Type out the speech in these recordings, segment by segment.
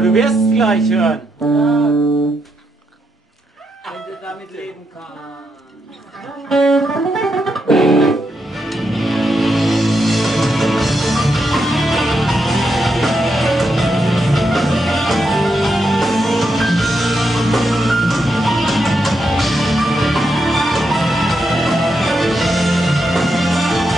du wirst es gleich hören. Wenn du damit leben kannst.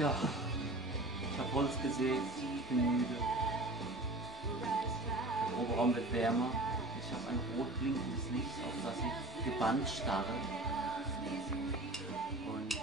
Ja, ich hab Holz gesägt, ich bin müde. Der Proberaum wird wärmer. Ich habe ein rot blinkendes Licht, auf das ich gebannt starre. Und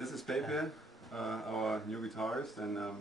This is Pepe, uh, our new guitarist, and um,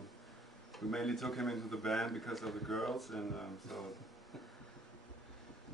we mainly took him into the band because of the girls, and um, so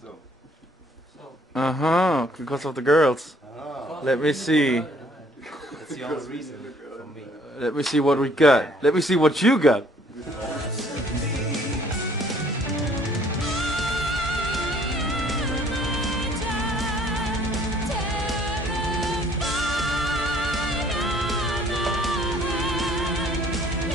so. Uh huh. Because of the girls. Let me see. That's the only reason for me. Let me see what we got. Let me see what you got.